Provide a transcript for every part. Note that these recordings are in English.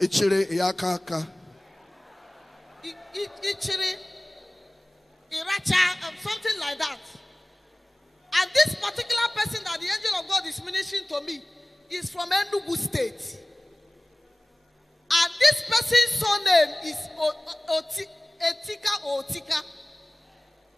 Ichiri ya aka aka. I- I- Ichiri Iracha, um, something like that. And this particular person that the angel of God is ministering to me is from Enugu State. And this person's surname is Oti- Etika Otika.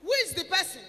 Who is the person?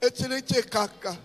Ichiri chika aka.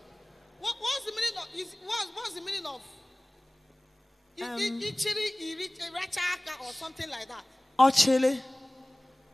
What, what's the meaning of? Is, what's, what's the meaning of?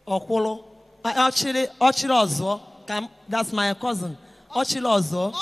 Okwolo. Uh, Ochili Ochili Ozo. Kam- That's my cousin. Ochili- Ochili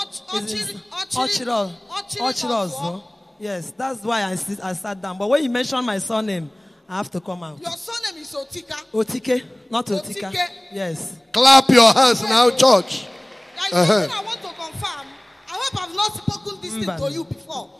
Ochili Ozo. Ozo. Yes, that's why I, sit, I sat down. But when you mention my surname, I have to come out. Your surname is Otika. Otike, not Otika. Otike. Yes. Clap your hands now, church. There is Uh-huh. something I want to confirm. I hope I've not spoken this thing to you before.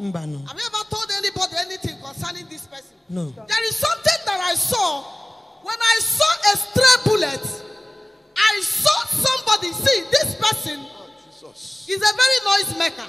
Have you ever told anybody anything concerning this person? No. There is something that I saw when I saw a stray bullet. I saw somebody. See, this person is a very noise maker.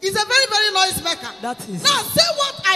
He's a very, very noise maker. That is- Now, say what. I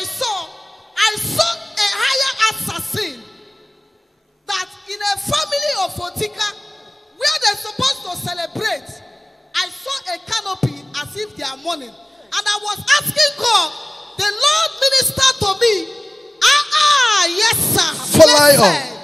sir. Fly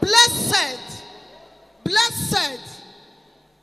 blessed, blessed, blessed,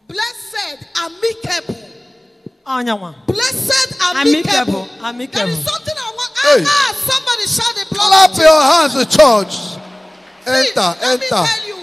blessed, amicable. Anyanwa. Blessed, amicable. Amicable, amicable. There is something I want. Hey. Ah, ah, somebody shout the blood. Clap of your hands, the church. Jesus. Enter, Let me enter. tell you.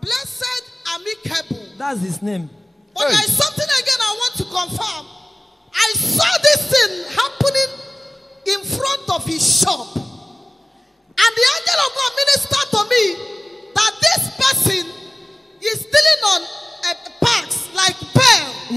Blessed, amicable. That's his name. But Hey. there's something again I want to confirm. I saw this thing happening in front of his shop.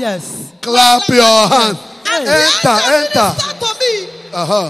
Yes. Clap your hands. And Enter, angel enter. to me. Uh huh.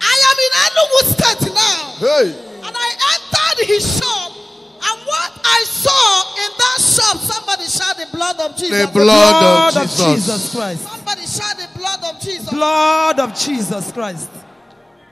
I am in Enugu State now. Hey. And I entered his shop. And what I saw in that shop, somebody shout the blood of Jesus. The blood of Jesus. Jesus Christ. Somebody shout the blood of Jesus. Blood of Jesus Christ.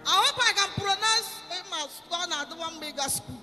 I hope I can pronounce my son at the one mega school.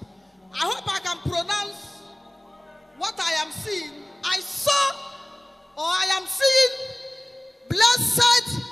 I hope I can pronounce what I am seeing. I saw or I am seeing blessed,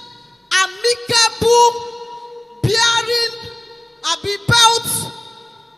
amicable, bearing, abi belt,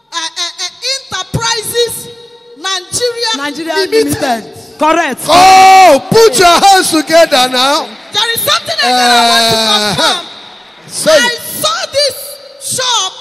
uh, uh, uh, enterprises, Nigeria, Nigeria limited. Limited. Correct. Oh, put your hands together now. There is something again I want to confirm. Say I saw this shop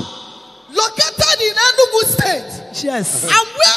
located in Enugu State. Yes. And where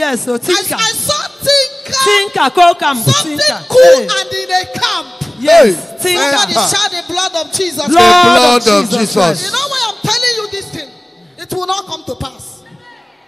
Yes. So I, Tinker. I saw Tinker. Tinker. Kokam. Something Tinker. cool Hey. and in a camp. Yes. Hey. Somebody Tinker. shout the blood of Jesus. The Blood blood of Jesus. Christ. You know why I'm telling you this thing? It will not come to pass.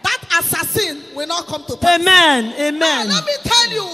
That assassin will not come to pass. Amen. Now, Amen. let me tell you,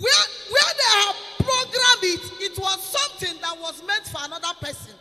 where, where they have programmed it, it was something that was meant for another person.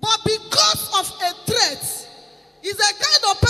But because of a threat, he's a kind of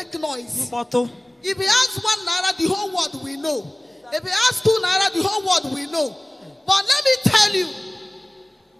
make noise, if he has one naira, the whole world will know. If he has two naira, the whole world will know. But let me tell you,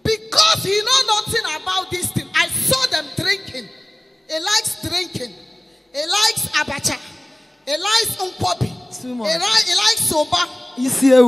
because he know nothing about this thing, I saw them drinking. He likes drinking. He likes abacha. He likes much. He, li- he likes soba.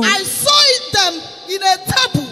I saw it, them in a table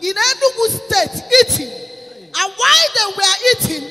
in Enugu State eating. And while they were eating,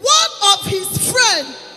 one of his friends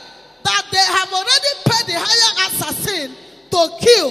that they have already paid the higher assassin to kill.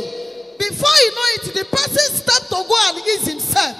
Before you know it, the person stepped to go and ease himself.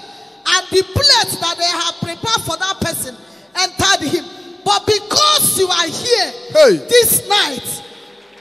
And the plate that they have prepared for that person entered him. But because you are here Hey. this night,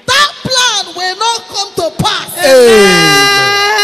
that plan will not come to pass.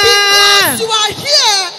Because you are here.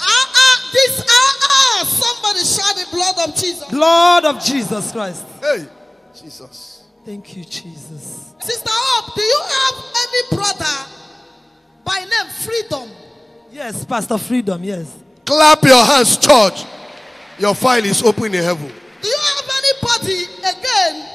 Ah, ah, this, ah, ah. Somebody shout the blood of Jesus. Blood of Jesus Christ. Hey. Jesus. Thank you, Jesus. Sister Hope, do you have any brother by name Freedom? Yes, Pastor Freedom, yes. Clap your hands, church. Your file is open in heaven. Do you have anybody again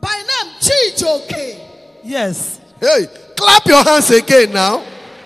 by name Chijioke? Yes. Hey, clap your hands again now.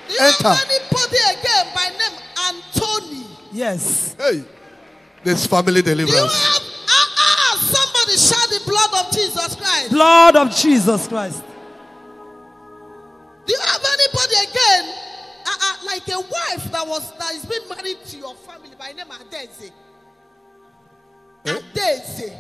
Do you Enter. have anybody again by name Anthony? Yes. Hey, this family Do you deliverance. Jesus Christ? Blood of Jesus Christ. Do you have anybody again ah, ah, like a wife that was that is being married to your family by name Adeze? Eh? Adeze.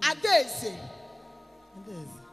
Adeze.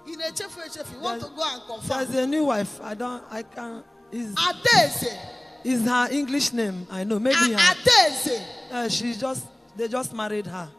In a chefu chefu, you want to go and confirm? There's a new wife. I don't, I can't. Is Adeze. is her English name? I know. Maybe A- her. Adeze. Uh, she's just, they just married her.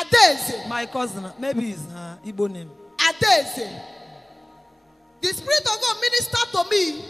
Adeze. My cousin. Maybe it's her Igbo name. Adeze. The Spirit of God ministered to me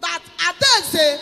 that Adeze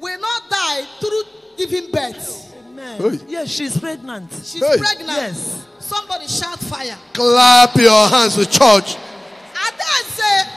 will not die through giving birth. Amen. Hey. Yes, she's pregnant. She's Hey. pregnant. Yes. Somebody shout fire. Clap your hands, the church. Adeze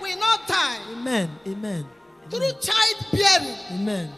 will not die Amen. Amen. through childbearing Amen.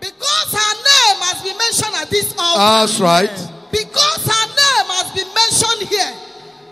because her name has been mentioned at this altar. That's right. Because mentioned here,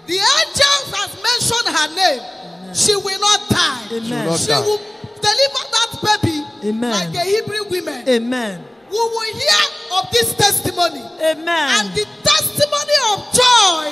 the angels has mentioned her name. She will not die. Amen. not She will deliver that baby Amen. like a Hebrew woman. Amen. We will hear of this testimony Amen. and the testimony of joy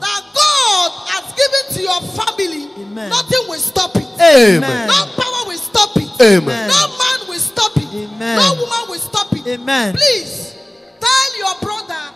that God has given to your family. Amen. Nothing will stop it. Amen. No power will stop it. Amen. No man will stop it. Amen. No woman will stop it. Amen. Please tell your brother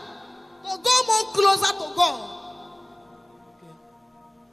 to go more closer to God.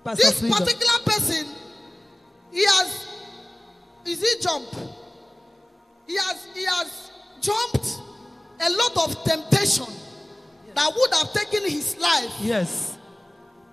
Pastor This Freedom. particular person, he has, is he jump? He has, he has jumped a lot of temptation that would have taken his life. Yes.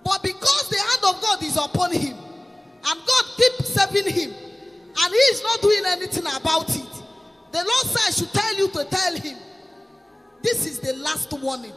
But because the hand of God is upon him, and God keeps serving him, and he is not doing anything about it, the Lord said, I should tell you to tell him, this is the last warning.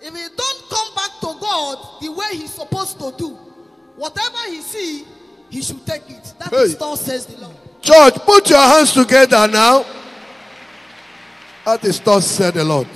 If he don't come back to God the way he's supposed to do, whatever he see, he should take it. That is Hey. thus says the Lord. Church, put your hands together now. That is thus said the Lord.